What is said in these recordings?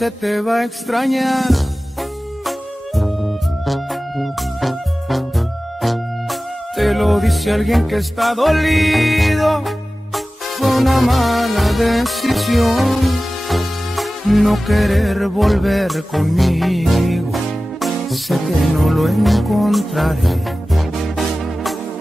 se te va a extrañar. Te lo dice alguien que está dolido. Fue una mala decisión no querer volver conmigo. Sé que no lo encontraré,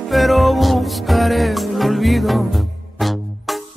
pero buscaré el olvido.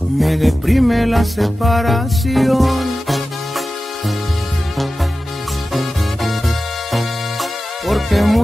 Me deprime la separación.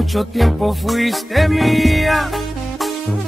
Mucho tiempo fuiste mía,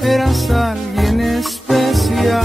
eras alguien especial,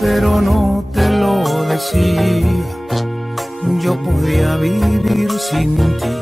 pero no te lo decía. Yo podía vivir sin ti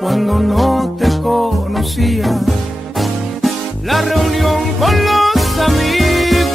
cuando no te conocía. La reunión con los amigos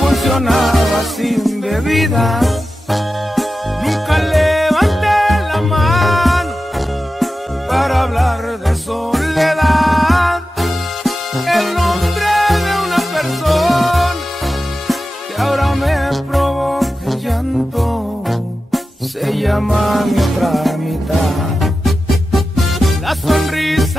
funcionaba sin bebida.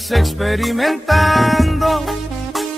Sigas experimentando.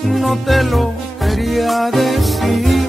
No te lo quería decir,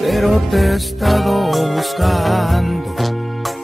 pero te he estado buscando.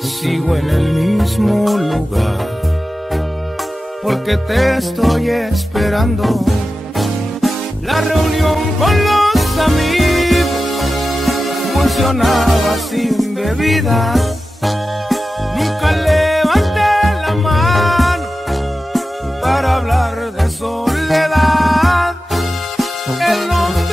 Sigo en el mismo lugar, porque te estoy esperando. La reunión con los amigos funcionaba sin bebida.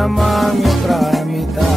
Se llama mi otra mitad.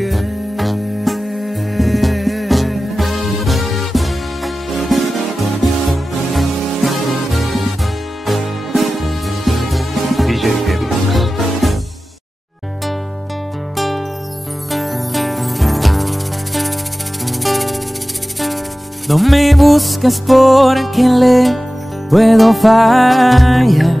Fallar.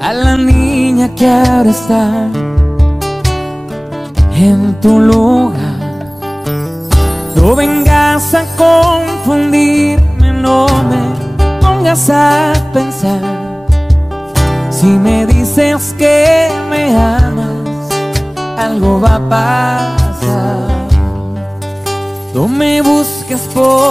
A la niña que ahora está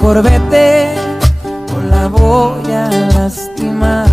Mejor vete o la voy a lastimar.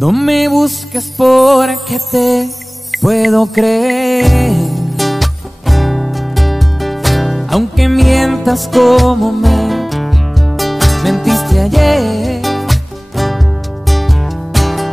No me busques porque te puedo creer. Aunque mientas como me mentiste ayer.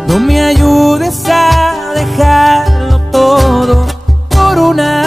No me ayudes a dejarlo todo por una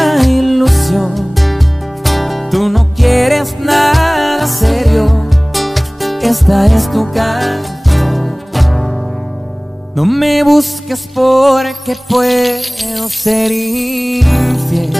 No me busques porque puedo ser infiel.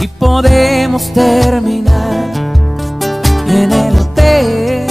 Y podemos terminar en el hotel.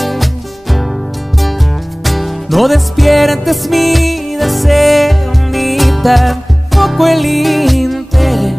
No despiertes mi deseo ni tampoco el interés.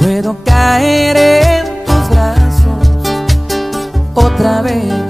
Puedo caer en tus brazos otra vez.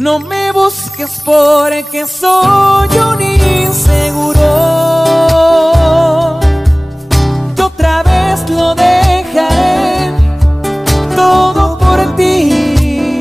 No me busques porque soy un inseguro. Que otra vez lo dejaré todo por ti.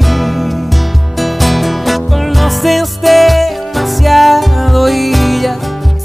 Conoces demasiado y ya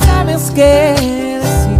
sabes qué decir.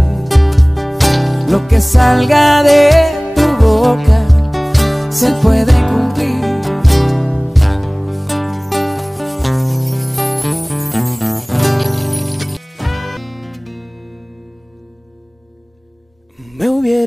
Lo que salga de tu boca se puede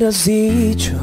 Dicho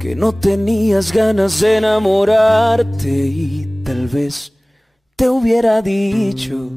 que no tenías ganas de enamorarte y tal vez te hubiera dicho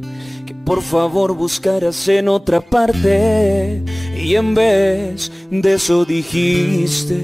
que por favor buscaras en otra parte y en vez de eso dijiste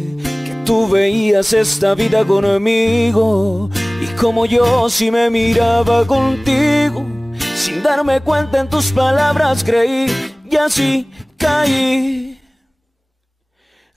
que tú veías esta vida conmigo y como yo si me miraba contigo sin darme cuenta en tus palabras creí y así caí.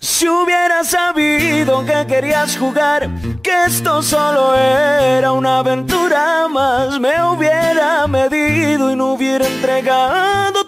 Si hubiera sabido que querías jugar, que esto solo era una aventura más, me hubiera medido y no hubiera entregado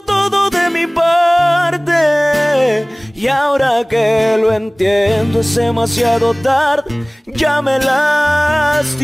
Y ahora que lo entiendo es demasiado tarde, ya me lastimaste.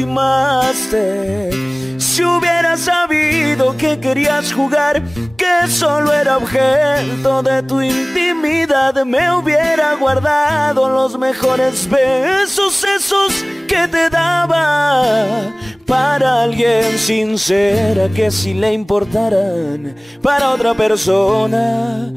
Si hubiera sabido que querías jugar, que solo era objeto de tu intimidad, me hubiera guardado los mejores besos, esos que te daba para alguien sincera que si le importaran, para otra persona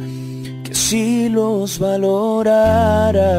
si los valorara.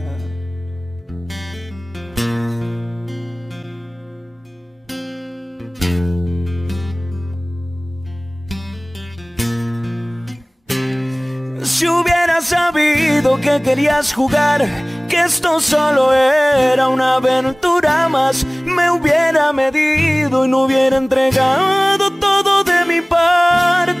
Si hubiera sabido que querías jugar, que esto solo era una aventura más, me hubiera medido y no hubiera entregado todo de mi parte.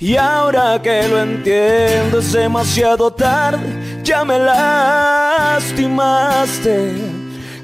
Y ahora que lo entiendo es demasiado tarde, ya me lastimaste.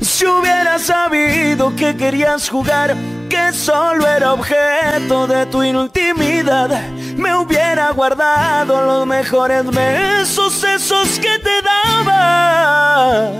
Si hubiera sabido que querías jugar, que solo era objeto de tu intimidad, me hubiera guardado los mejores besos, esos que te daba.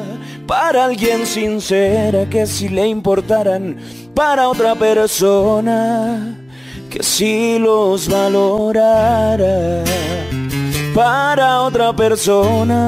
Para alguien sincera que si le importaran, para otra persona que si los valorara. Para otra persona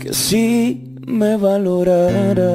que sí me valorara.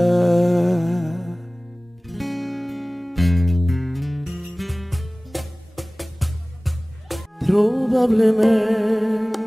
Probablemente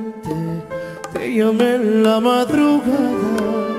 te llamé en la madrugada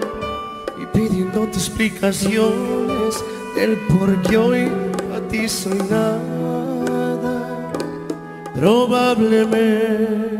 y pidiéndote explicaciones del por qué hoy a ti soy nada. Probablemente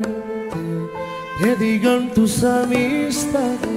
te digan tus amistades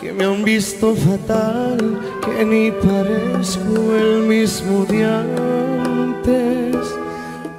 que me han visto fatal, que ni parezco el mismo de antes.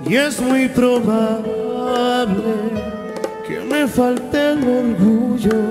Y es muy probable que me falte el orgullo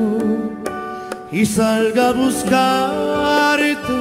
y salga a buscarte,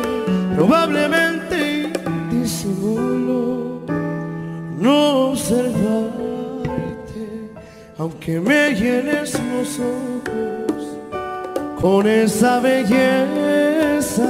probablemente disimulo no observarte, aunque me llenes los ojos con esa belleza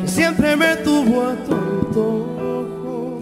que siempre me tuvo a tu antojo.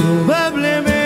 Probablemente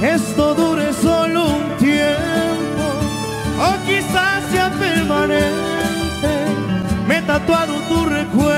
esto dure solo un tatuado tu recuerdo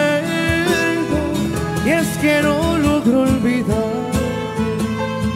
y es que no logro olvidar.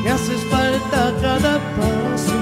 Me haces falta cada paso.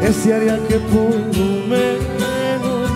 Desearía que por menos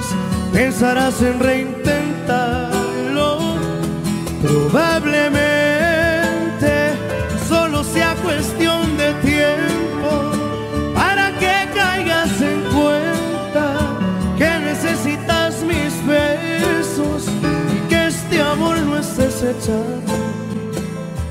pensarás en reintentarlo. Probablemente solo sea cuestión de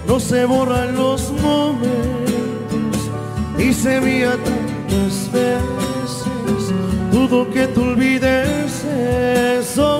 No se borran los momentos y se envía tantas veces. Dudo que tú olvides eso.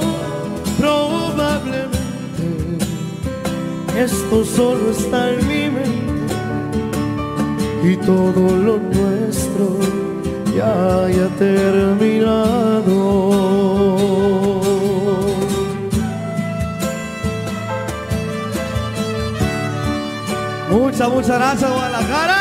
Probablemente esto solo está en mi mente y todo lo nuestro ya haya terminado. Muchas, muchas gracias, Guadalajara.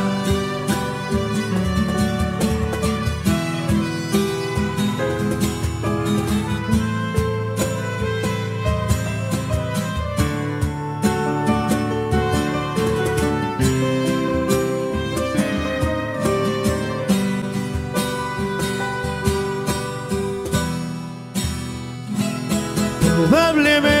Probablemente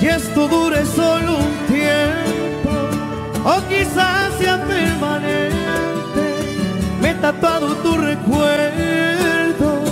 y esto dure solo quizás sea permanente. Me he tatuado tu recuerdo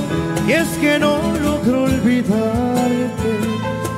y es que no logro olvidarte.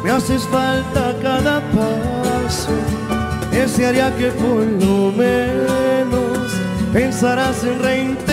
Me haces falta cada paso. Desearía que por lo menos pensarás en reintentarlo.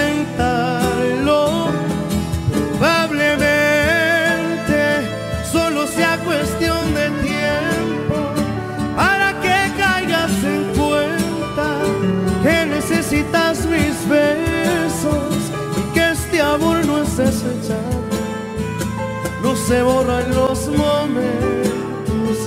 Se borran los momentos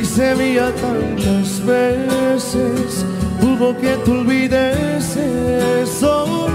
y se envía tantas veces. Dudo que tú olvides eso.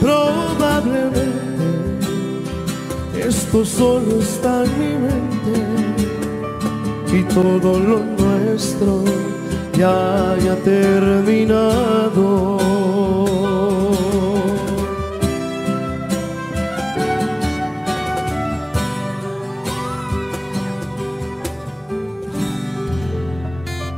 Probablemente esto solo está en mi mente y todo lo nuestro ya haya terminado.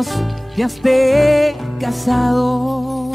Dos ya esté casado,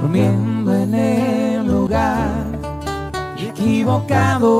durmiendo en el lugar equivocado.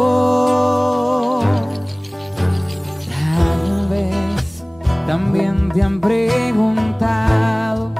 Tal vez también te han preguntado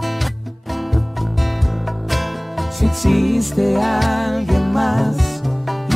si existe alguien más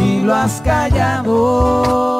y lo has callado.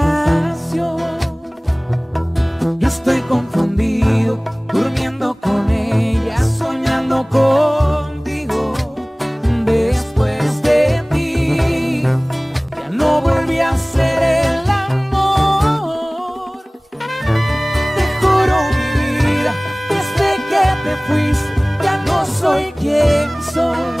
Soy soy.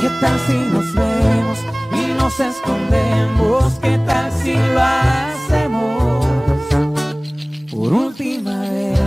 ¿Qué tal si nos vemos y nos escondemos? ¿Qué tal si lo hacemos por última vez?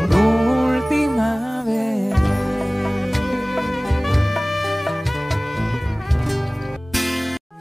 Por última vez.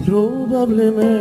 Probablemente te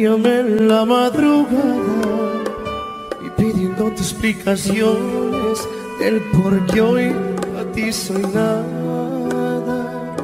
llamé en la madrugada y pidiéndote explicaciones del por qué hoy a ti soy nada.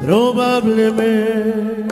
Probablemente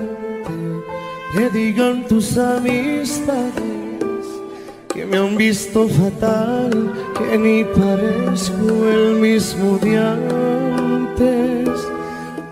te digan tus amistades que me han visto fatal, que ni parezco el mismo de antes.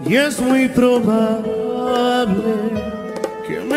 Y es muy probable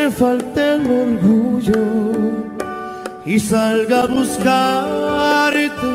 me falte el orgullo y salga a buscarte,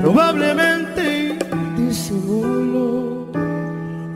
probablemente disimulo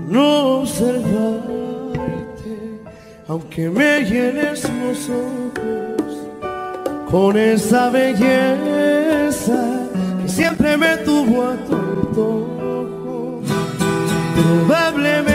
no observarte, aunque me llenes los ojos con esa belleza que siempre me tuvo a tu antojo. Probablemente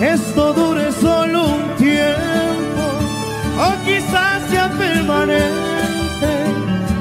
esto dure solo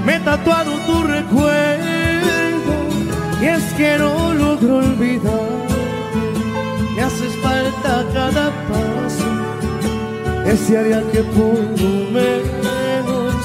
Me he tatuado tu recuerdo, y es que no logro olvidar. Me haces falta cada paso, desearía que por menos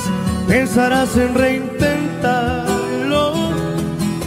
pensarás en reintentarlo.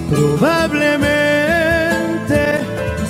Probablemente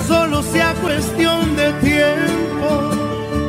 solo sea cuestión de tiempo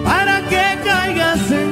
para que caigas en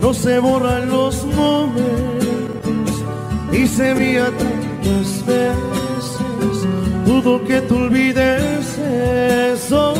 no se borran los momentos y se mía tantas veces. Dudo que tú olvides eso,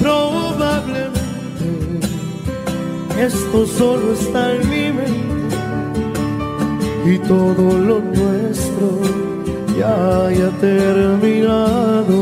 probablemente esto solo está en mi mente y todo lo nuestro ya haya terminado.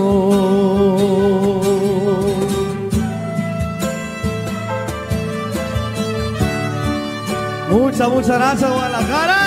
Muchas, muchas gracias, Guadalajara.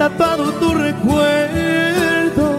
Tatuado tu recuerdo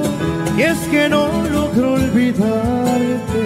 y es que no logro olvidarte.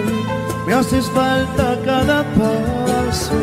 Me haces falta cada paso,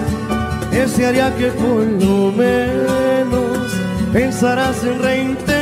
desearía que por lo menos pensarás en reintentarlo.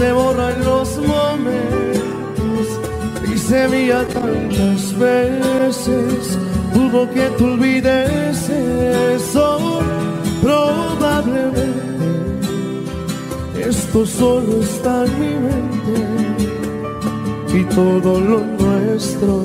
Se borran los momentos y se mía tantas veces. Dudo que tú olvides eso, probablemente esto solo está en mi mente y todo lo nuestro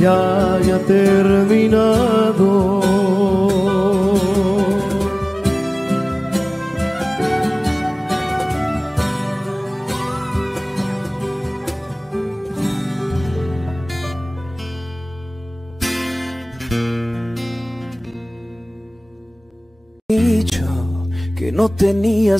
ya haya terminado.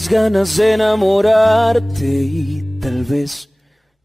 Ganas de enamorarte y tal vez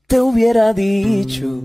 te hubiera dicho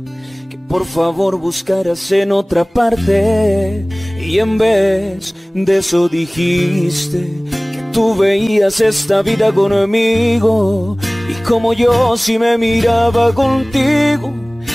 que por favor buscaras en otra parte. Y en vez de eso dijiste que tú veías esta vida conmigo. Y como yo si me miraba contigo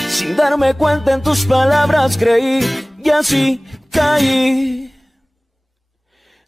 sin darme cuenta en tus palabras creí y así caí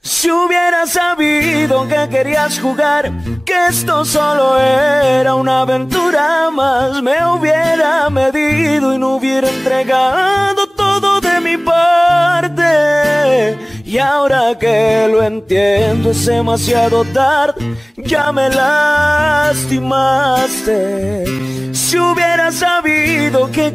si hubiera sabido que querías jugar, que esto solo era una aventura más, me hubiera medido y no hubiera entregado todo de mi parte. Y ahora que lo entiendo es demasiado tarde, ya me lastimaste. Si hubiera sabido que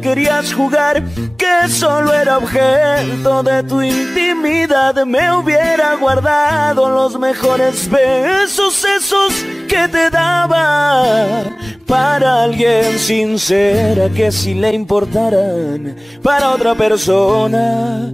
querías jugar, que solo era objeto de tu intimidad, me hubiera guardado los mejores besos, esos que te daba para alguien sincera que si le importaran, para otra persona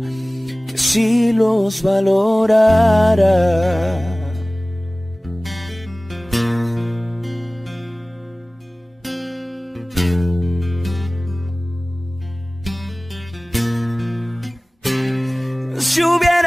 que si los valorara.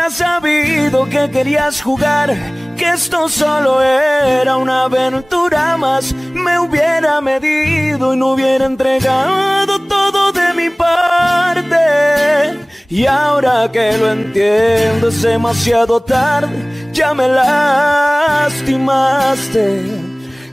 Sabido que querías jugar, que esto solo era una aventura más, me hubiera medido y no hubiera entregado todo de mi parte. Y ahora que lo entiendo es demasiado tarde, ya me lastimaste.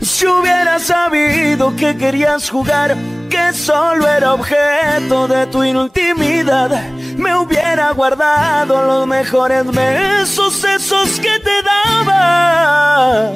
Si hubiera sabido que querías jugar, que solo era objeto de tu intimidad, me hubiera guardado los mejores besos, esos que te daba.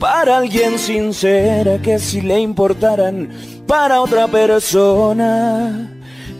Para alguien sincera que si le importaran, para otra persona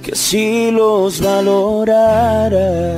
que si los valorara.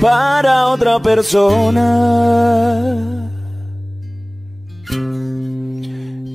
Para otra persona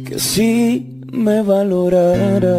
que si me valorara.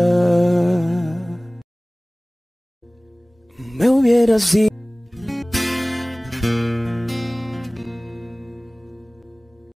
Me hubieras di-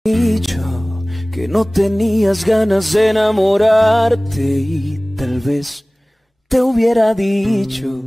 dicho que no tenías ganas de enamorarte y tal vez te hubiera dicho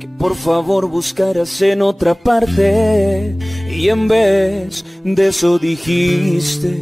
que por favor buscaras en otra parte y en vez de eso dijiste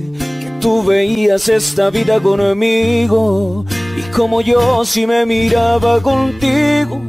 tú veías esta vida conmigo y como yo si me miraba contigo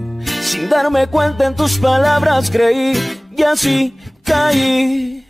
sin darme cuenta en tus palabras creí y así caí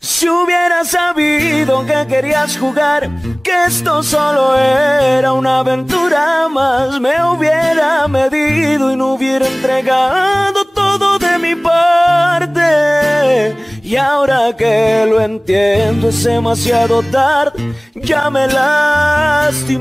si hubiera sabido que querías jugar, que esto solo era una aventura más, me hubiera medido y no hubiera entregado todo de mi parte. Y ahora que lo entiendo es demasiado tarde, ya me lastimaste.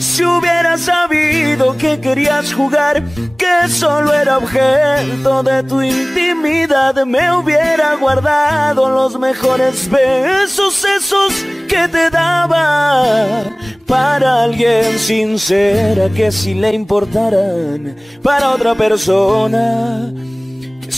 Si hubiera sabido que querías jugar, que solo era objeto de tu intimidad, me hubiera guardado los mejores besos, esos que te daba para alguien sincera que si le importaran, para otra persona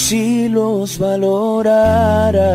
si los valorara.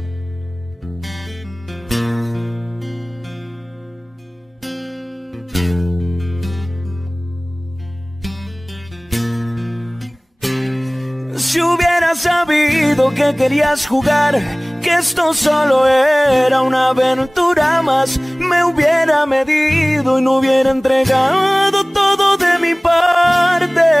Si hubiera sabido que querías jugar, que esto solo era una aventura más, me hubiera medido y no hubiera entregado todo de mi parte.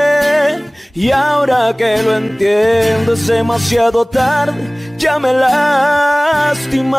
Y ahora que lo entiendo es demasiado tarde, ya me lastimaste.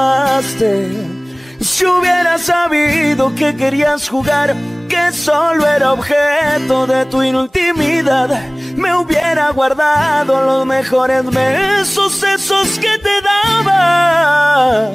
Si hubiera sabido que querías jugar, que solo era objeto de tu intimidad, me hubiera guardado los mejores besos, esos que te daba.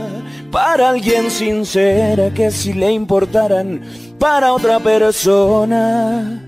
Para alguien sincera que si le importaran, para otra persona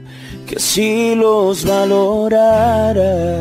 que si los valorara.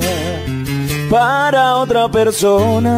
Para otra persona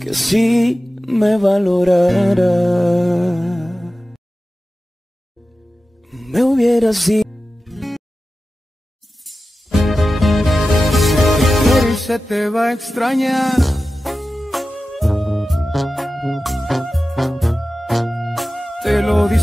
que si me valorara. Me hubieras dicho. y se te va a extrañar.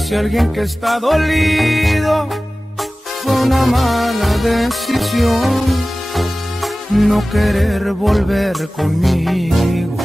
Dice alguien que está dolido. Fue una mala decisión no querer volver conmigo.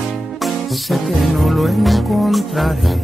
Sé que no lo encontraré,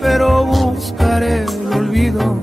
pero buscaré el olvido.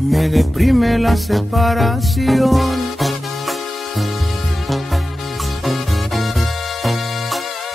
Me deprime la separación.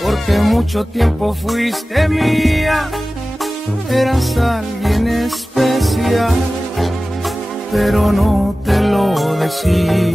Porque mucho tiempo fuiste mía, eras alguien especial, pero no te lo decía.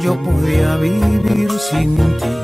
Yo podía vivir sin ti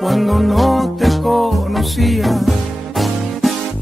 cuando no te conocía.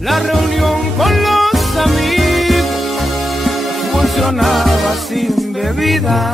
La reunión con los amigos funcionaba sin bebida.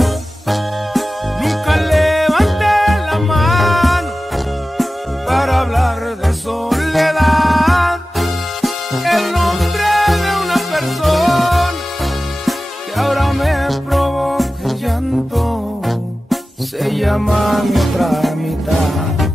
Se llama mi otra mitad.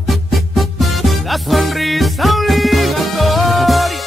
La sonrisa obligatoria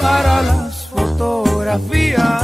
para las fotografías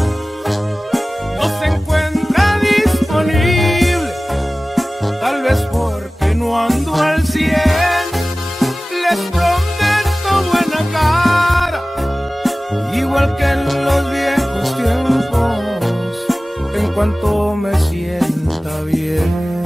cuanto me sienta bien.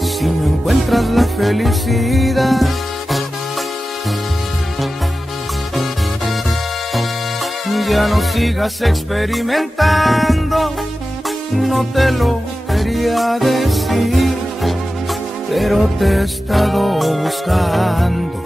Si no encuentras la felicidad, ya no sigas experimentando. No te lo quería decir, pero te he estado buscando.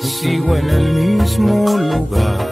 Sigo en el mismo lugar,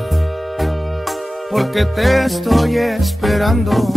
porque te estoy esperando.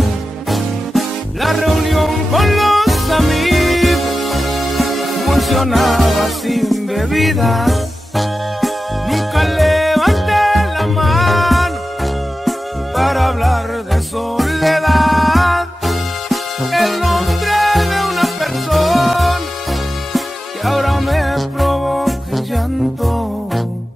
La reunión con los amigos funcionaba sin bebida.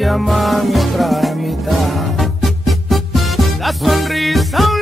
Llama mi otra mitad. La sonrisa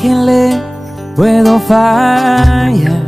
porque le puedo fallar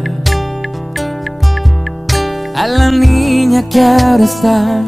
a la niña que ahora está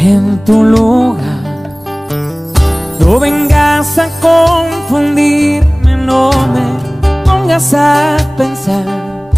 en tu lugar. No vengas a confundirme, no me pongas a pensar.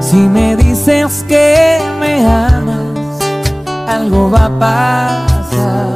Si me dices que me amas, algo va a pasar.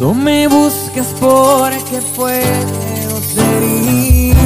No me busques porque puedo infiel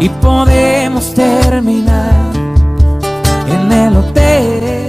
y podemos terminar en el hotel.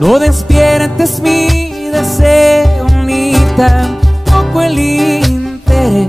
No despiertes mi deseo ni tampoco el interés.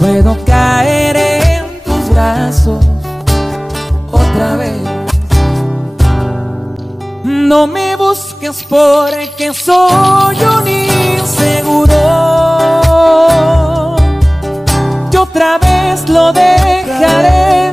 Puedo caer en tus brazos otra vez. No me busques porque soy un inseguro. Yo otra vez lo dejaré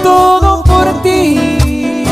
todo por ti.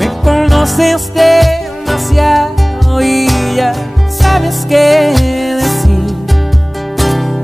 Me conoces demasiado y ya sabes qué decir.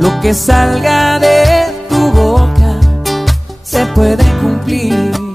Lo que salga de tu boca se puede cumplir.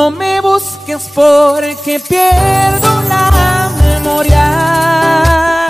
No me busques porque pierdo la memoria.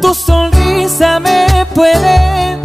Tu sonrisa me puede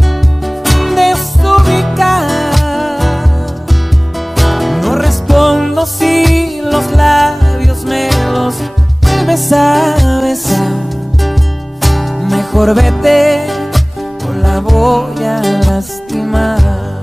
desubicar. No respondo si los labios me los vuelves a besar. Mejor vete o la voy a lastimar.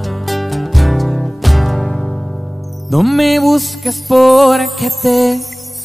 No me busques porque te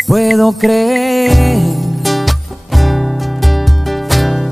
puedo creer.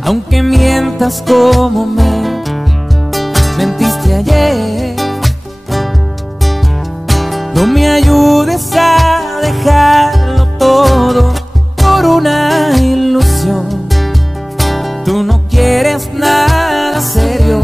Aunque mientas como me mentiste ayer. No me ayudes a dejarlo todo por una ilusión. Tú no quieres nada serio.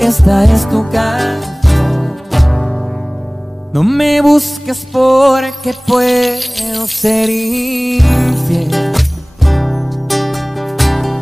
Esta es tu canción. No me busques porque puedo ser infiel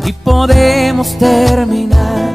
y podemos terminar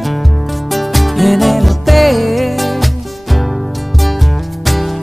en el hotel.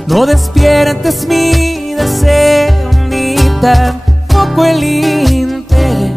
No despiertes mi deseo ni tampoco el interés.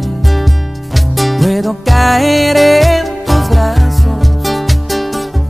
Puedo caer en tus brazos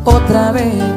otra vez.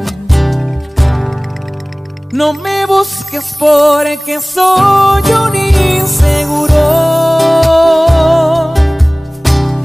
No me busques porque soy un inseguro.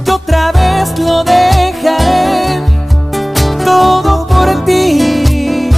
Yo otra vez lo dejaré todo por ti.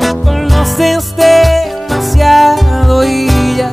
Me conoces demasiado y ya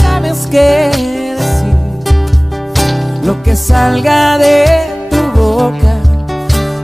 sabes qué decir. Lo que salga de tu boca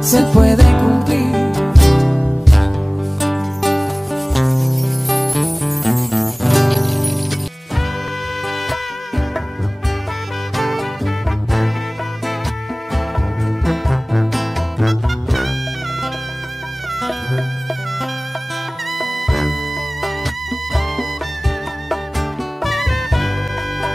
se puede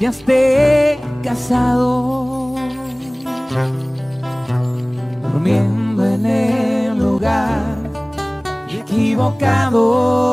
ya esté casado, durmiendo en el lugar equivocado.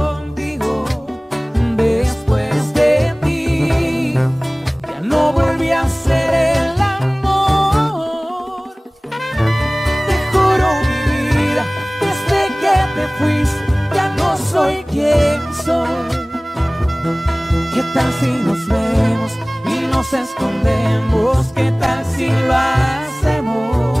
Si nos vemos y nos escondemos? ¿Qué tal si lo hacemos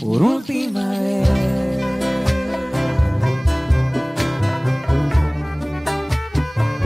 por última vez?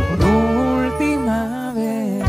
Por última vez.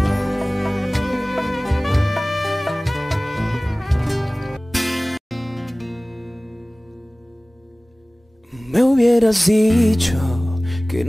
Me hubieras dicho que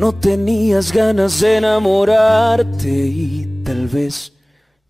no tenías ganas de enamorarte y tal vez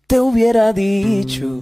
te hubiera dicho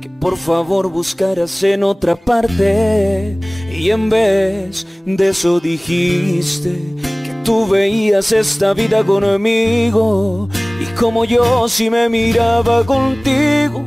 que por favor buscaras en otra parte y en vez de eso dijiste que tú veías esta vida conmigo y como yo si me miraba contigo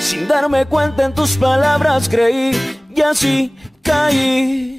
sin darme cuenta en tus palabras creí y así caí.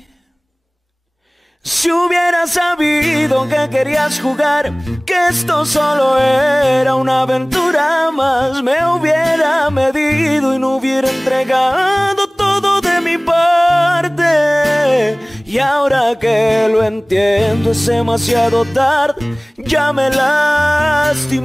Si hubiera sabido que querías jugar, que esto solo era una aventura más, me hubiera medido y no hubiera entregado todo de mi parte. Y ahora que lo entiendo es demasiado tarde, ya me lastimaste.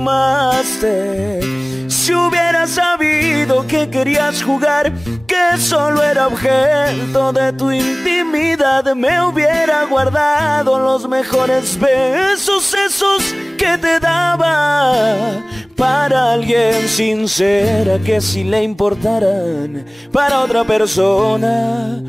Si hubiera sabido que querías jugar, que solo era objeto de tu intimidad, me hubiera guardado los mejores besos, esos que te daba para alguien sincera que si le importaran, para otra persona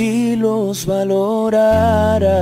si los valorara.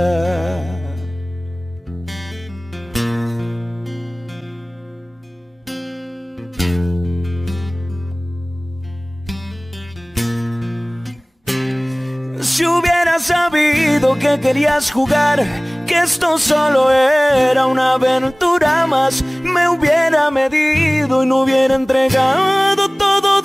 Si hubiera sabido que querías jugar, que esto solo era una aventura más, me hubiera medido y no hubiera entregado todo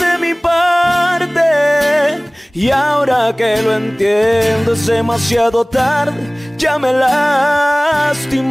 Y ahora que lo entiendo es demasiado tarde, ya me lastimaste.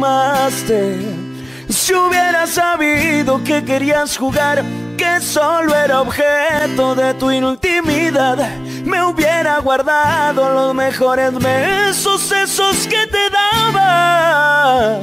Si hubiera sabido que querías jugar, que solo era objeto de tu intimidad, me hubiera guardado los mejores besos, esos que te daba.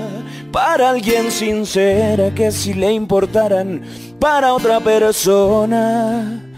Para alguien sincera que si le importaran, para otra persona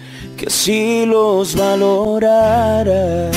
que si los valorara.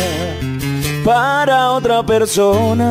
Para otra persona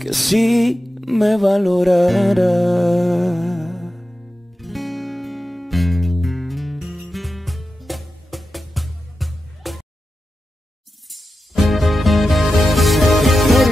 que sí me valorara.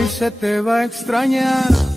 se te va a extrañar.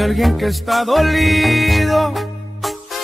Alguien que está dolido.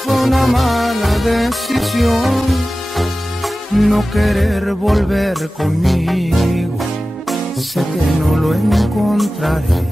Fue una mala decisión no querer volver conmigo. Sé que no lo encontraré,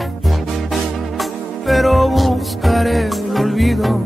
pero buscaré el olvido.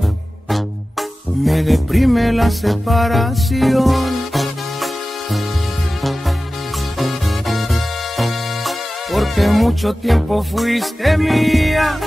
Me deprime la separación. Porque mucho tiempo fuiste mía,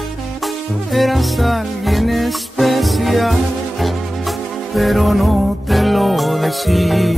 eras alguien especial, pero no te lo decía.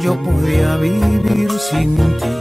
Yo podía vivir sin ti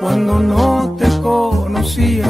cuando no te conocía.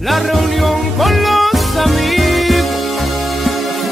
La reunión con los amigos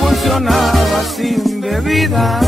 funcionaba sin bebida.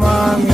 Se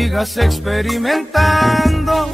sigas experimentando.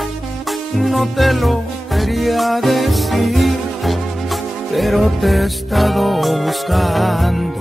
No te lo quería decir, pero te he estado buscando.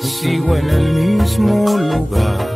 Sigo en el mismo lugar,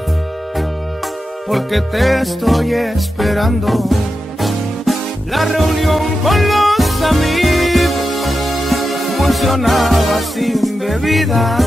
porque te estoy esperando. La reunión con los amigos funcionaba sin bebida.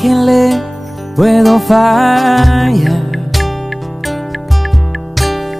Porque le puedo fallar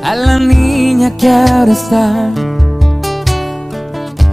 a la niña que ahora está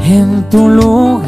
en tu lugar.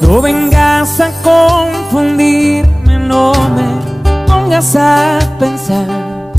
No vengas a confundirme, no me pongas a pensar.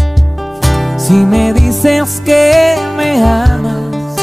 Si me dices que me amas,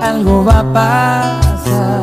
algo va a pasar.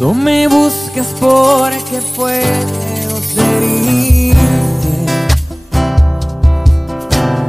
No me busques porque puedo infiel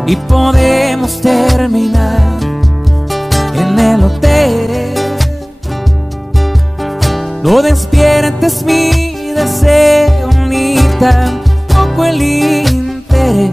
y podemos terminar en el hotel. No despiertes mi deseo ni tampoco el interés.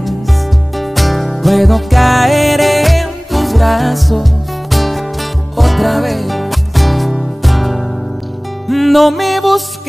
Puedo caer en tus brazos otra vez. No me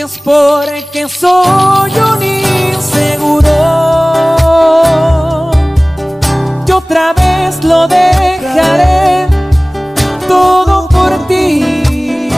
busques porque soy un inseguro. Yo otra vez lo dejaré todo por ti.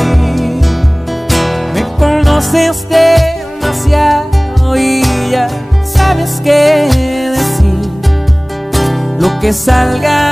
Me conoces demasiado y ya sabes qué decir. Lo que salga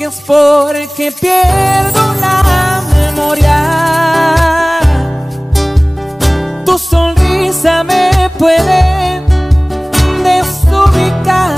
me busques porque pierdo la memoria. Tu sonrisa me puede desubicar.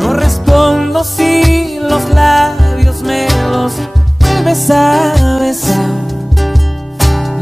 No respondo si los labios me los vuelves a.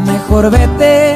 Mejor vete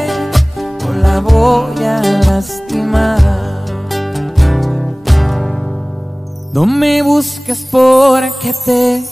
No me busques porque te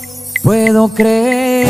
puedo creer.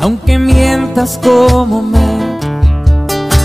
Aunque mientas como me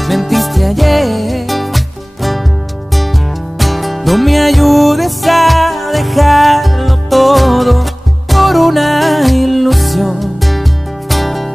mentiste ayer. No me ayudes a dejarlo todo por una ilusión.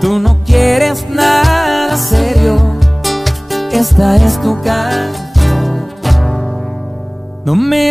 Tú no quieres nada serio. Esta es tu casa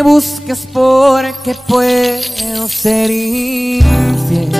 busques porque puedo ser infiel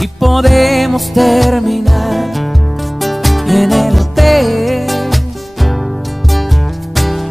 y podemos terminar en el hotel.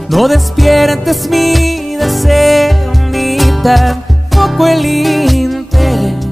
No despiertes mi deseo ni tampoco el interés.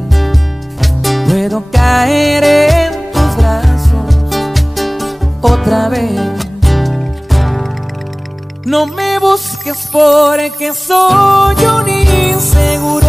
Puedo caer en tus brazos otra vez. No me busques porque soy un inseguro.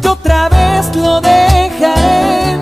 Que otra vez lo dejaré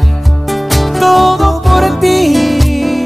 todo por ti.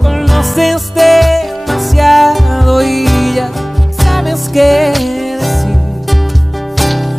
Conoces demasiado y ya sabes qué decir.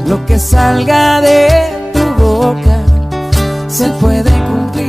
Lo que salga de tu boca se puede cumplir.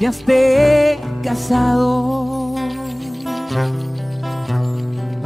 Ya esté casado,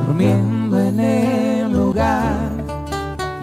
durmiendo en el lugar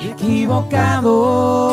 equivocado.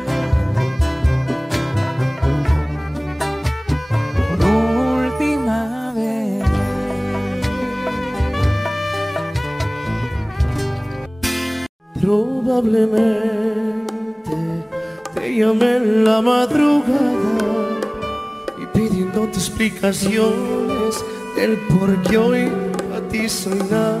Del por qué hoy a ti soy nada.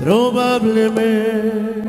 Probablemente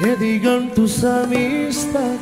te digan tus amistades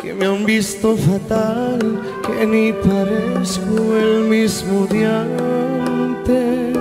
que me han visto fatal, que ni parezco el mismo de antes.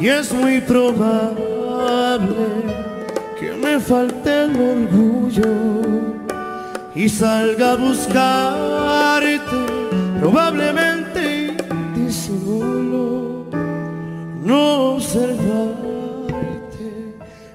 Y es muy probable que me falte el orgullo y salga a buscarte, probablemente disimulo no observarte,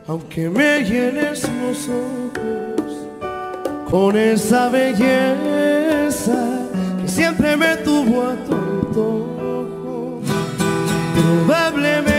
aunque me llenes los ojos con esa belleza que siempre me tuvo a tu antojo. Probablemente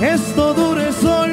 esto dure solo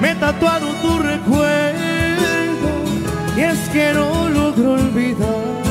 Me he tatuado tu recuerdo y es que no logro olvidar.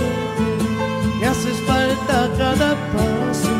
Me haces falta cada paso,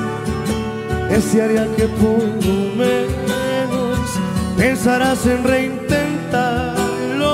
desearía que por menos pensarás en reintentarlo.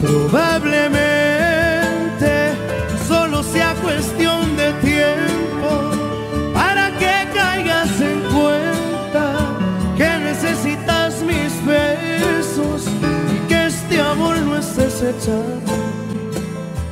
Probablemente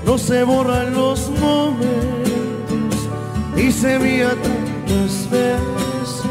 no se borran los momentos y se mía tantas veces.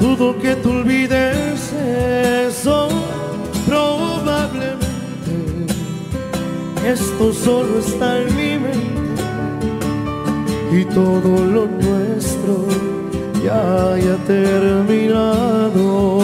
Dudo que tú olvides eso, probablemente esto solo está en mi mente y todo lo nuestro ya haya terminado.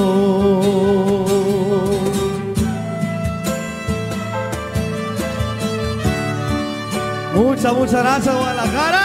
Muchas, muchas gracias, Guadalajara.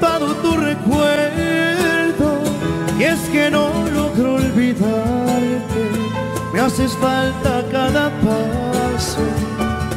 Tu recuerdo y es que no logro olvidarte. Me haces falta cada paso.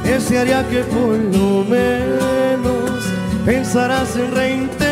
Desearía que por lo menos pensarás en reintentarlo.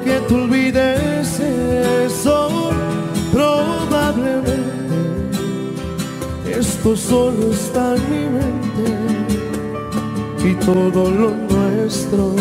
Que tú olvides eso, probablemente esto solo está en mi mente y todo lo nuestro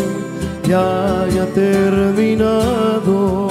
ya haya terminado.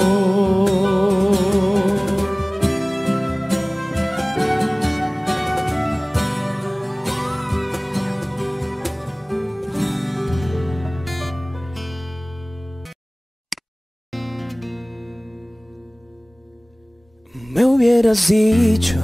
Dicho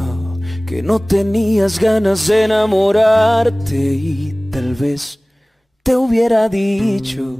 que no tenías ganas de enamorarte y tal vez te hubiera dicho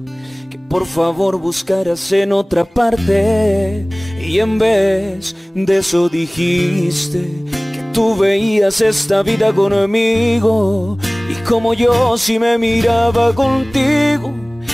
por favor buscaras en otra parte y en vez de eso dijiste que tú veías esta vida conmigo y como yo si me miraba contigo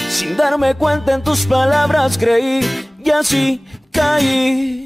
sin darme cuenta en tus palabras creí y así caí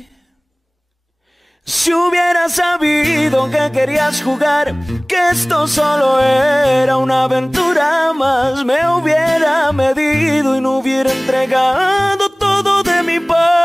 si hubiera sabido que querías jugar, que esto solo era una aventura más, me hubiera medido y no hubiera entregado todo de mi parte.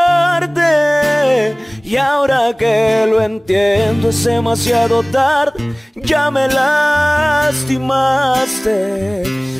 Y ahora que lo entiendo es demasiado tarde, ya me lastimaste.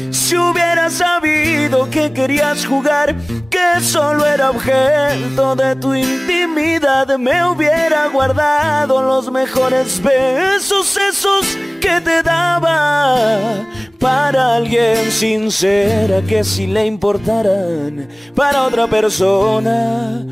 Si hubiera sabido que querías jugar, que solo era objeto de tu intimidad, me hubiera guardado los mejores besos, esos que te daba para alguien sincera que si le importaran para otra persona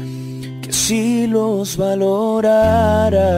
si los valorara.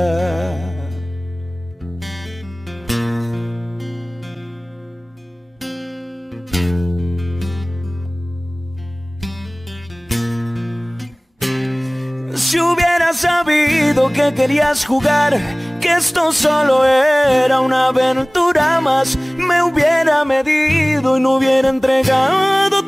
Si hubiera sabido que querías jugar, que esto solo era una aventura más, me hubiera medido y no hubiera entregado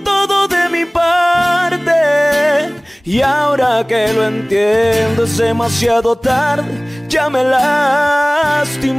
Y ahora que lo entiendo es demasiado tarde, ya me lastimaste.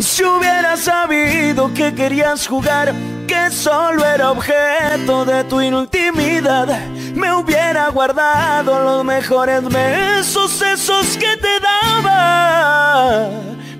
Si hubiera sabido que querías jugar, que solo era objeto de tu intimidad, me hubiera guardado los mejores besos, esos que te daba.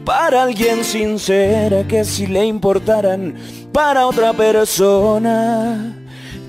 Para alguien sincera que si le importaran, para otra persona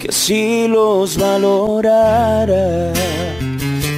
que si los valorara,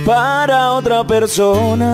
para otra persona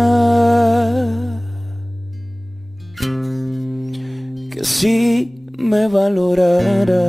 que si me valorara.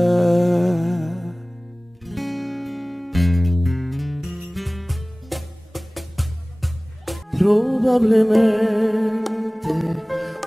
Probablemente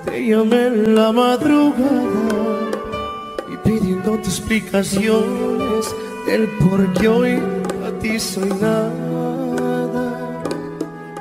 te llamé en la madrugada y pidiéndote explicaciones del por qué hoy a ti soy nada.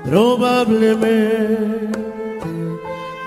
Probablemente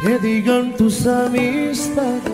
te digan tus amistades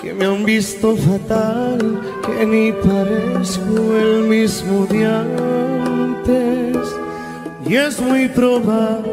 que me han visto fatal, que ni parezco el mismo de antes. Y es muy probable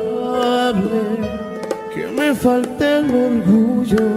que me falte el orgullo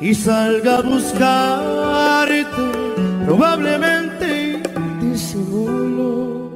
y salga a buscarte, probablemente disimulo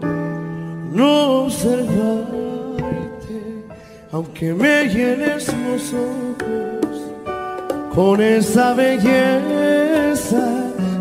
no observarte, aunque me llenes los ojos con esa belleza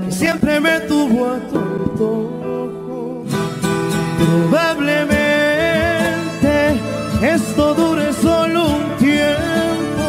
que siempre me tuvo a tu antojo. Probablemente esto dure solo un tiempo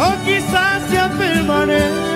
o quizás sea permanente.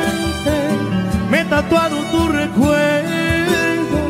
Tatuado tu recuerdo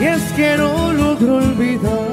y es que no logro olvidar.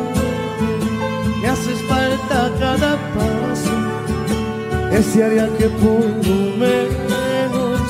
Me haces falta cada paso, desearía que por lo menos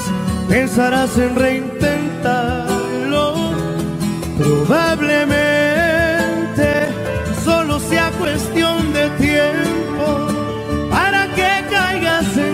pensarás en reintentarlo. Probablemente solo sea cuestión de tiempo para que caigas en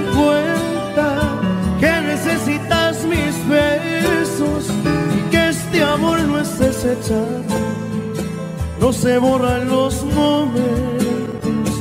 no se borran los momentos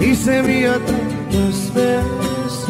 y se mía tantas veces.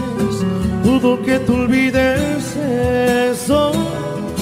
Dudo que tú olvides eso,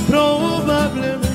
probablemente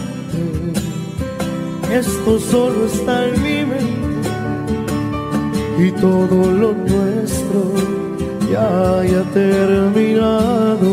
esto solo está en mi y todo lo nuestro ya haya terminado.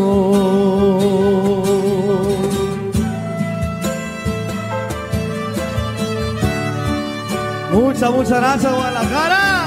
Muchas, muchas gracias, Guadalajara.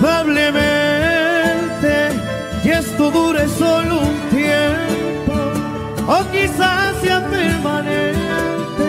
Probablemente, y esto dure solo sea permanente.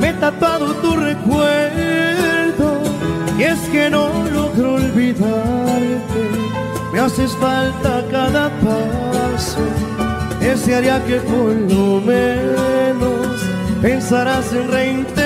Me he tatuado tu recuerdo, y es que no logro olvidarte. Me haces falta cada paso, desearía que por lo menos pensarás en reintentarlo.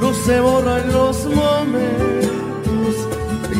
No se borran los momentos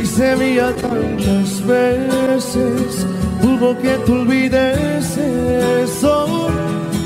y se mía tantas veces. Dudo que tú olvides eso,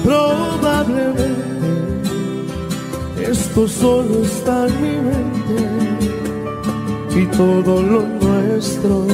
probablemente esto solo está en mi mente y todo lo nuestro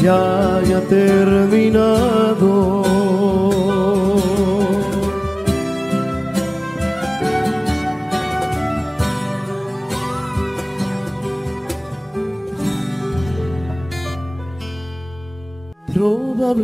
ya haya terminado.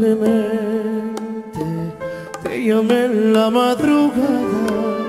Probablemente te llamé en la madrugada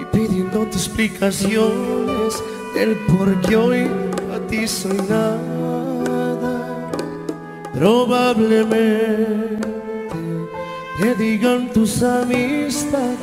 y pidiéndote explicaciones del por qué hoy a ti soy nada. Probablemente te digan tus amistades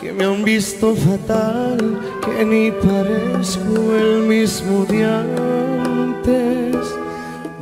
que me han visto fatal, que ni parezco el mismo de antes.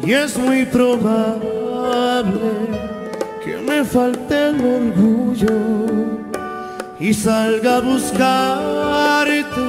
Y es muy probable falte el orgullo y salga a buscarte,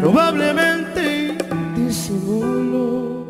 probablemente disimulo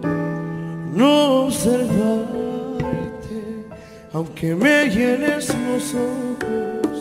no observarte, aunque me llenes los ojos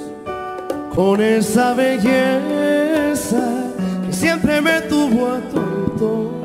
con esa belleza que siempre me tuvo a tu antojo.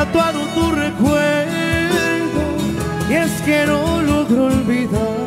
Tatuado tu recuerdo y es que no logro olvidar.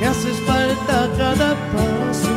Me haces falta cada paso,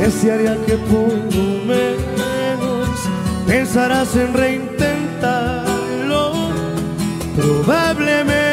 desearía que por menos pensarás en reintentarlo. Probablemente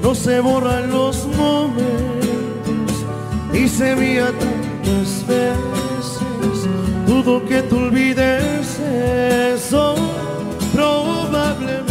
no se borran los momentos y se envía tantas veces. Dudo que tú olvides eso, probablemente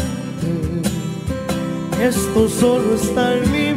esto solo está en mi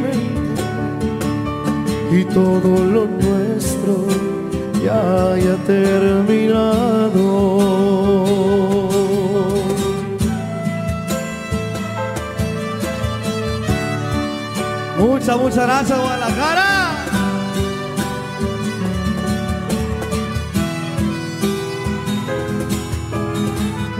y todo lo nuestro ya haya terminado. Muchas, muchas gracias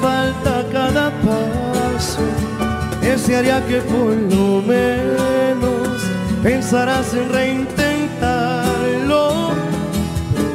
falta cada paso. Desearía que por lo menos pensarás en reintentarlo.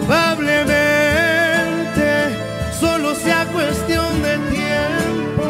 Probablemente solo sea cuestión de tiempo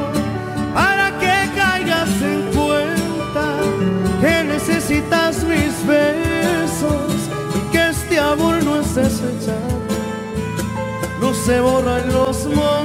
para que caigas en cuenta que necesitas mis besos y que este amor no es desechable, no se borran los momentos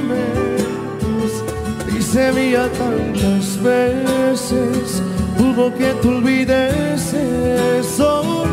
y se envía tantas veces. Dudo que tú olvides eso,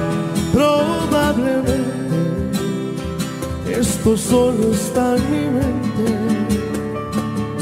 probablemente. Esto solo está en mi mente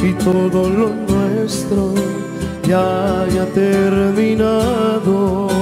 y todo lo nuestro ya haya terminado.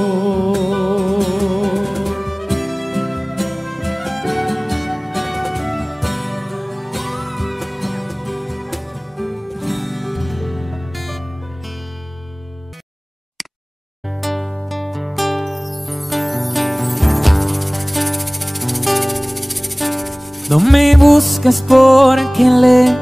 Me busques porque le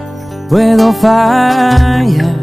puedo fallar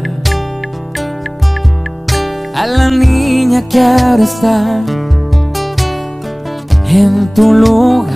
a la niña que ahora está en tu lugar.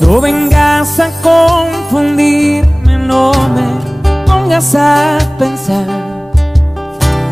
No vengas a confundirme, no me pongas a pensar.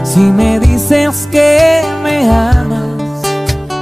Si me dices que me amas,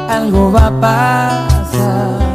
algo va a pasar.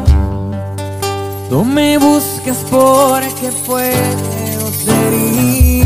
No me busques busques porque puedo herirte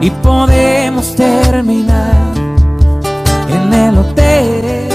y podemos terminar en el hotel.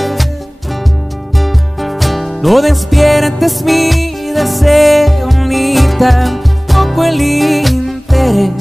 No despiertes mi deseo ni tampoco el interés.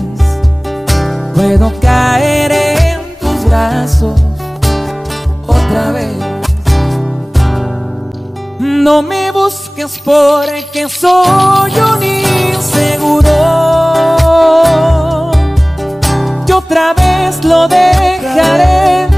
Puedo caer en tus brazos otra vez. No me busques porque soy un inseguro. Yo otra vez lo dejaré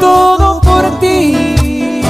todo por ti.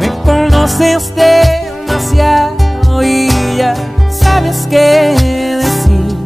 Me conoces demasiado y ya sabes qué decir.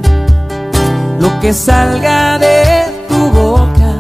Lo que salga de tu boca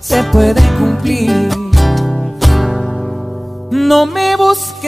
se puede cumplir. No me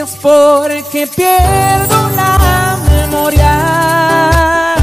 busques porque pierdo la memoria.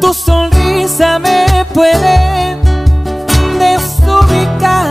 Tu sonrisa me puede desubicar.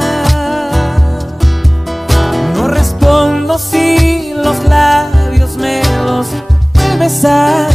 No respondo si los labios me los vuelves a.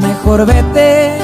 Mejor vete,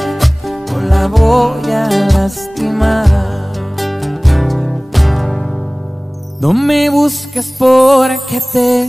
No me busques porque te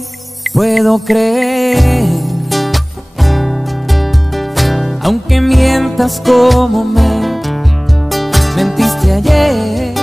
puedo creer. Aunque mientas como me mentiste ayer.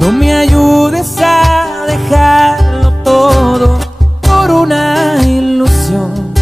No me ayudes a dejarlo todo por una ilusión.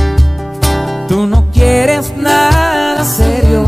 Tú no quieres nada serio.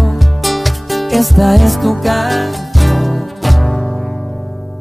Esta es tu canción.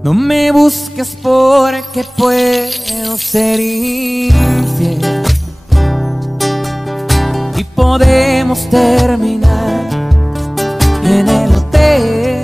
No me busques porque puedo ser infiel y podemos terminar en el hotel.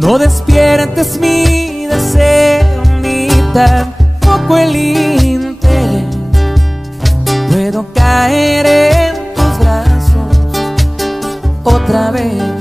No despiertes mi deseo ni tampoco el interés. Puedo caer en tus brazos otra vez.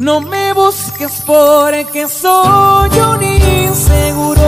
No me busques porque soy un inseguro.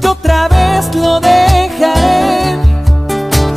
Yo otra vez lo dejaré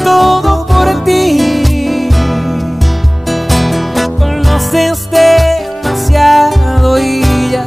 todo por ti. Conoces demasiado y ya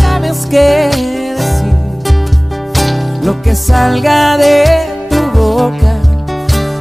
sabes qué decir. Lo que salga de tu boca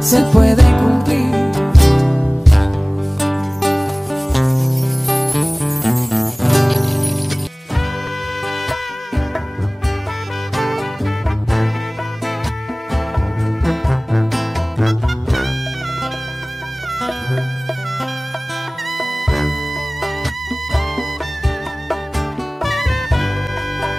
se puede cumplir.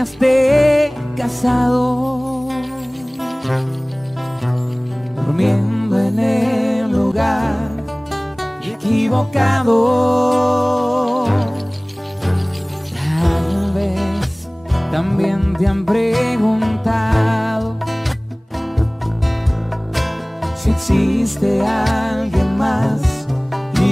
Ya esté casado,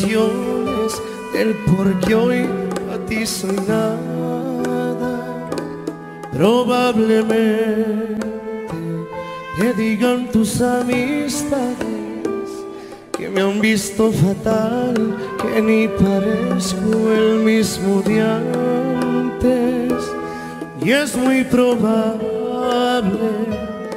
del por qué hoy a ti soy nada. Probablemente te digan tus amistades que me han visto fatal, que ni parezco el mismo de antes. Y es muy probable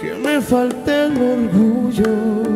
que me falte el orgullo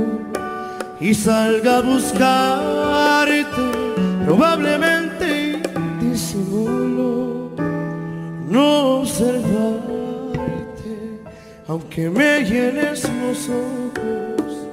y salga a buscarte, aunque me llenes los ojos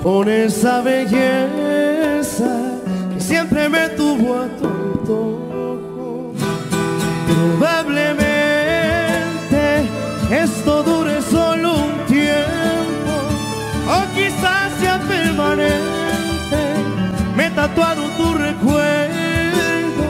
con esa belleza que siempre me tuvo a tu antojo. Probablemente esto dure solo un tiempo o quizás sea permanente. Me he tatuado tu recuerdo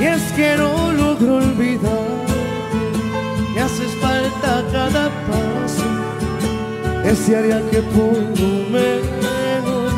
y es que no Desearía que por lo menos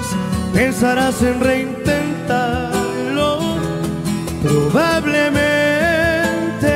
pensarás en reintentarlo. Probablemente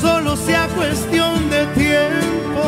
solo sea cuestión de tiempo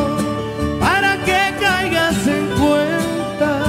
para que caigas en cuenta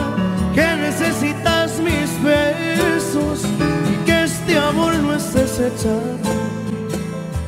que necesitas mis besos y que este amor no es desechado.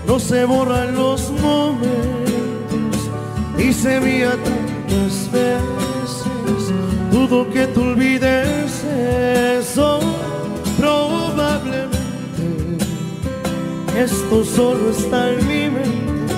No se borran los momentos y se mía veces. Dudo que tú olvides eso. Probablemente esto solo está en mi mente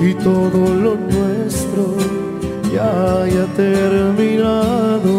y todo lo nuestro ya haya terminado.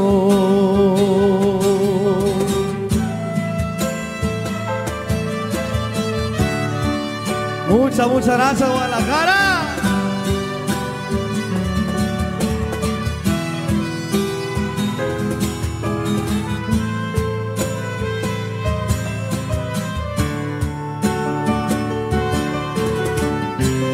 Muchas, muchas gracias.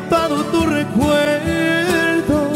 Tatuado tu recuerdo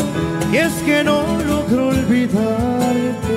y es que no logro olvidarte.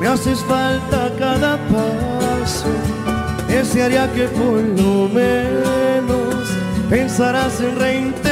Me haces falta cada paso. Desearía que por lo menos pensarás en reintentarlo.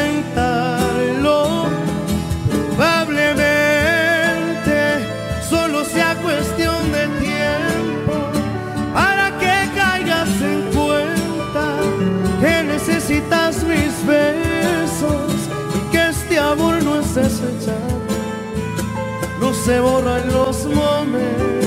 Se borran los momentos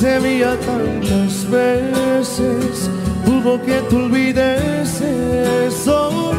se mía tantas veces. Dudo que tú olvides eso.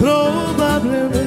Probablemente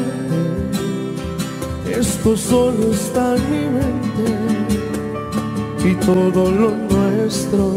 esto solo está en mi mente y todo lo nuestro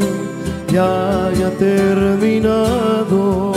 ya haya terminado.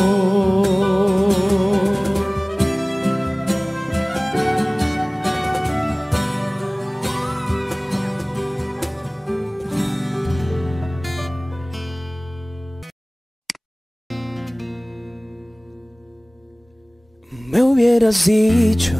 Hubieras dicho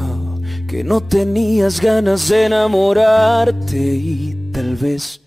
que no tenías ganas de enamorarte y tal vez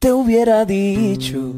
te hubiera dicho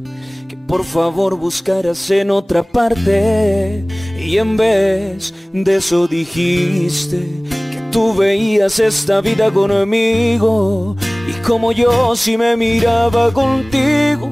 que por favor buscaras en otra parte y en vez de eso dijiste que tú veías esta vida conmigo y como yo si me miraba contigo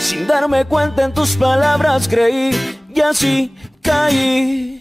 sin darme cuenta en tus palabras creí y así caí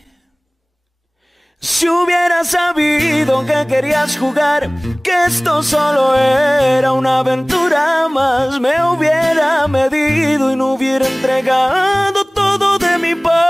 si hubiera sabido que querías jugar, que esto solo era una aventura más, me hubiera medido y no hubiera entregado todo de mi parte.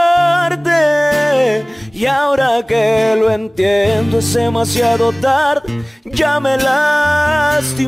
Y ahora que lo entiendo es demasiado tarde, ya me lastimaste.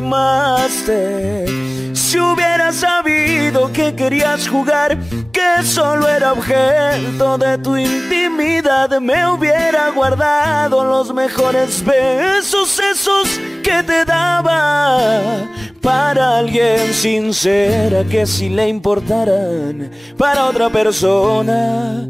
Si hubiera sabido que querías jugar, que solo era objeto de tu intimidad, me hubiera guardado los mejores besos, esos que te daba para alguien sincera que si le importaran, para otra persona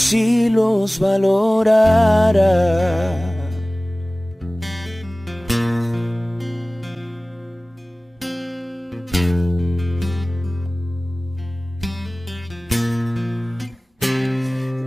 si los valorara.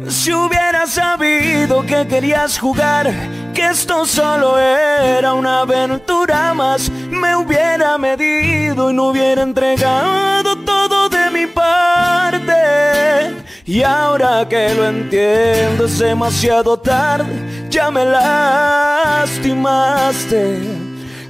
Si hubiera sabido que querías jugar, que esto solo era una aventura más, me hubiera medido y no hubiera entregado todo de mi parte. Y ahora que lo entiendo es demasiado tarde, ya me lastimaste.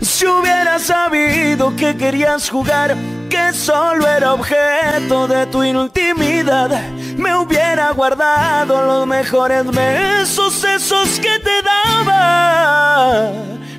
Si hubiera sabido que querías jugar, que solo era objeto de tu intimidad, me hubiera guardado los mejores besos, esos que te daba.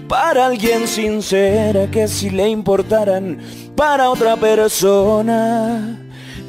Para alguien sincera que si le importaran, para otra persona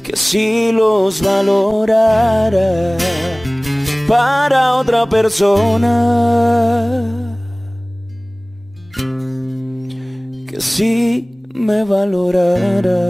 que si los valorara. Para otra persona que sí me valorara.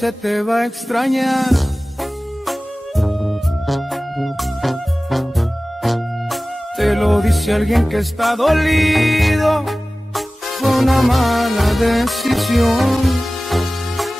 se te va a extrañar. Lo dice alguien que está dolido. Fue una mala decisión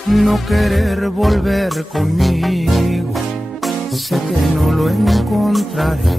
no querer volver conmigo. Sé que no lo encontraré,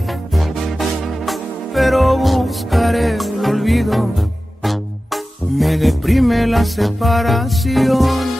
pero buscaré el olvido. Me deprime la separación.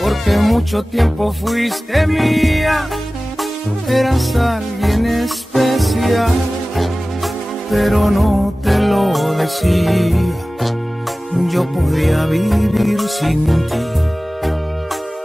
Porque mucho tiempo fuiste mía, eras alguien especial, pero no te lo decía. Yo podía vivir sin ti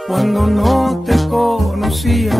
cuando no te conocía.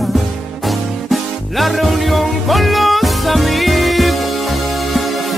La reunión con los amigos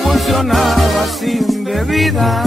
funcionaba sin bebida.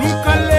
Nunca levanté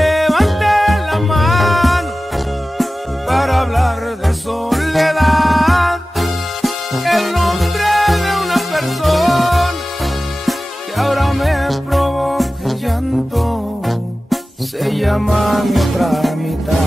se llama mi otra mitad.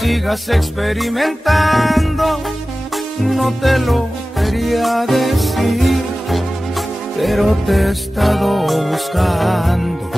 Sigas experimentando. No te lo quería decir, pero te he estado buscando.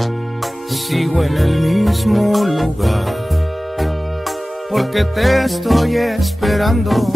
Sigo en el mismo lugar, porque te estoy esperando.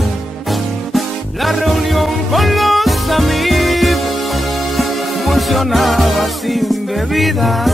La reunión con los amigos funcionaba sin bebida.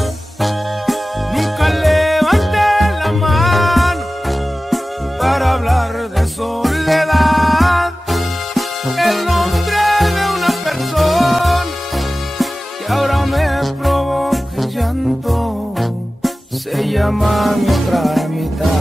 Se llama mi otra mitad.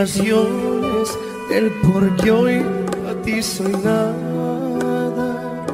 Del por qué hoy a ti soy nada.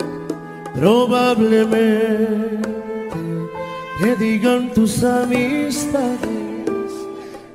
Probablemente te digan tus amistades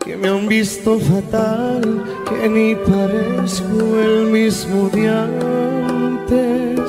que me han visto fatal, que ni parezco el mismo de antes.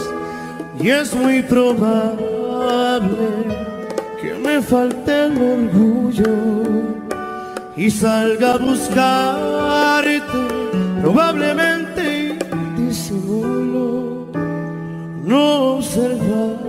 Y es muy probable que me falte el orgullo y salga a buscarte, probablemente disimulo no observarte,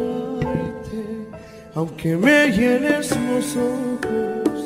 aunque me llenes los ojos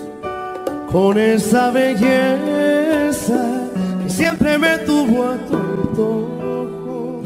con esa belleza que siempre me tuvo a tu antojo.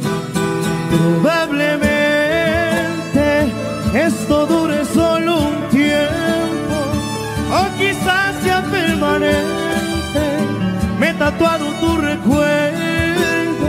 Tatuado tu recuerdo,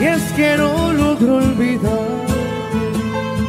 y es que no logro olvidar.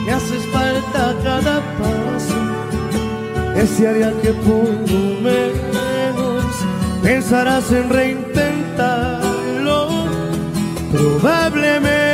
Me haces falta cada paso desearía que por lo menos pensarás en reintentarlo. Probablemente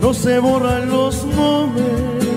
no se borran los momentos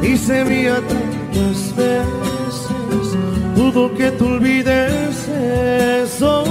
Dice mía tantas veces, dudo que tú olvides eso.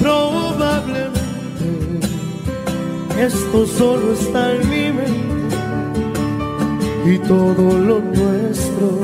Probablemente esto solo está en mi y todo lo nuestro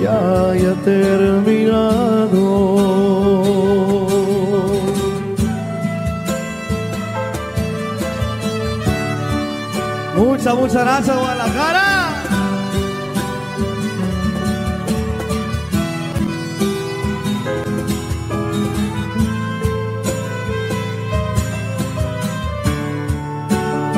ya haya terminado. Muchas, muchas gracias, Guadalajara.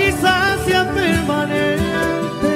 Quizás sea permanente.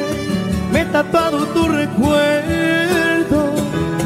Me he tatuado tu recuerdo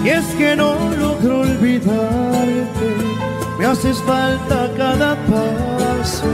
y es que no logro olvidarte. Me haces falta cada paso.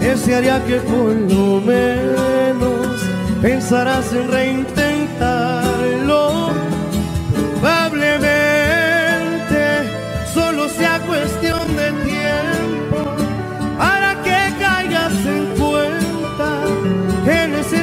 Desearía que por lo menos pensarás en reintentarlo.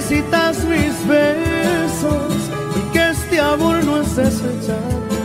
Necesitas mis besos y que este amor no es desechable,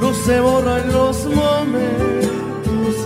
no se borran los momentos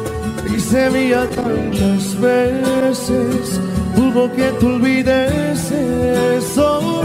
y se mía tantas veces. Dudo que tú olvides eso,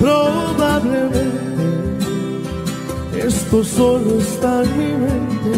probablemente esto solo está en mi mente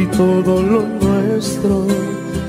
y todo lo nuestro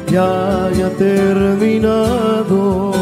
ya haya terminado.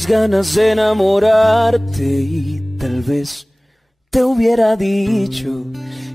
Tenías ganas de enamorarte y tal vez te hubiera dicho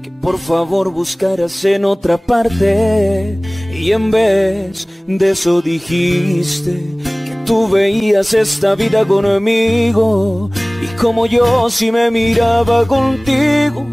que por favor buscaras en otra parte. Y en vez de eso dijiste que tú veías esta vida conmigo. Y como yo si me miraba contigo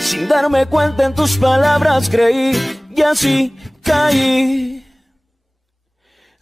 sin darme cuenta en tus palabras creí y así caí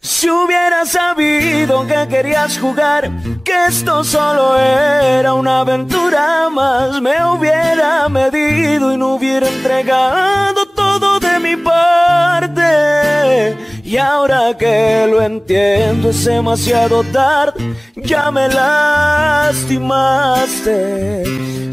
si hubiera sabido que querías jugar, que esto solo era una aventura más, me hubiera medido y no hubiera entregado todo de mi parte. Y ahora que lo entiendo es demasiado tarde, ya me lastimaste.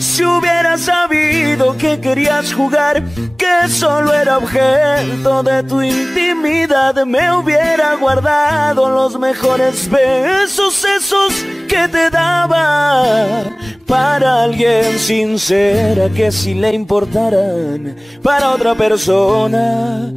Si hubiera sabido que querías jugar, que solo era objeto de tu intimidad, me hubiera guardado los mejores besos, esos que te daba para alguien sincera que si le importaran, para otra persona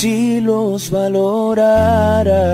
si los valorara.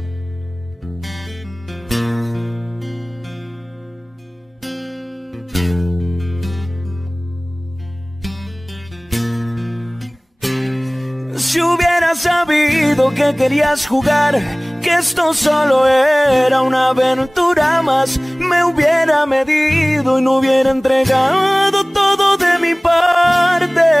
Si hubiera sabido que querías jugar, que esto solo era una aventura más, me hubiera medido y no hubiera entregado todo de mi parte.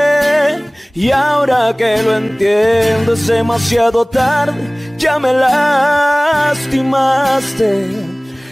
Y ahora que lo entiendo es demasiado tarde, ya me lastimaste.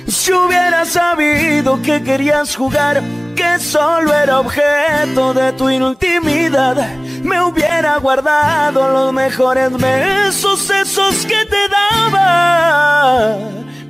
Si hubiera sabido que querías jugar, que solo era objeto de tu intimidad, me hubiera guardado los mejores besos, esos que te daba.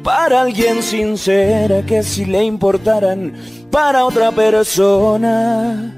Para alguien sincera que si le importaran, para otra persona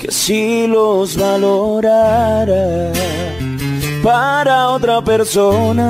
que si los valorara. Para otra persona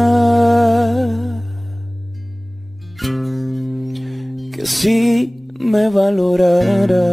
que si me valorara.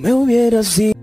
Me hubieras dicho